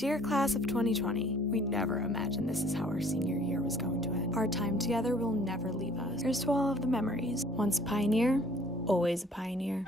Dear class of 2020, we never imagined this is how our senior year was going to end. Our time together will never leave us. Here's to all of the memories. Once a pioneer, always a pioneer.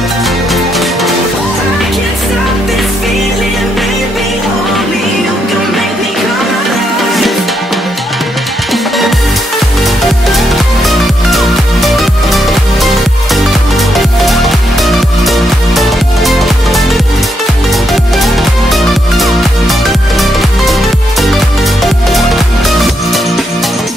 Thank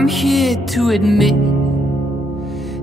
I'm here to admit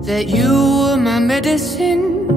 that you were my medicine.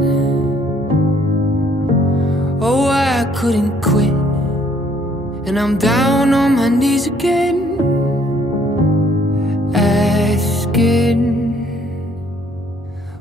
Oh, I couldn't quit, and I'm down on my knees again, asking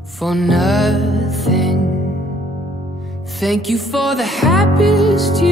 for nothing. Thank you for the happiest year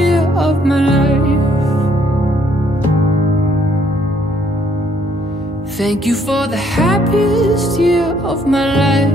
Thank you for the happiest year of my life.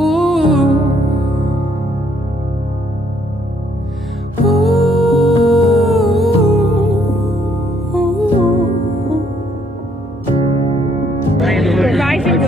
Ooh.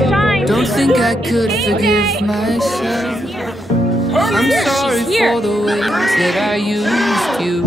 Shine. Don't think I could forgive myself. I'm sorry for the ways that I used you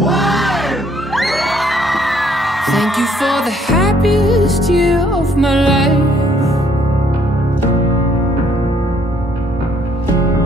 for the happiest year of my life.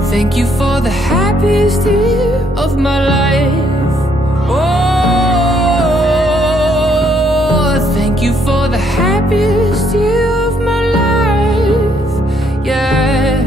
Thank you for the happiest year of my life. Oh, thank you for the happiest year of my life. Yeah.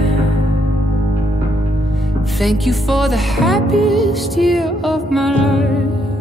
Thank you for the happiest year of my life.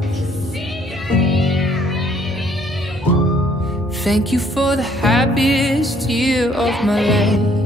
Thank you for the happiest year of my life.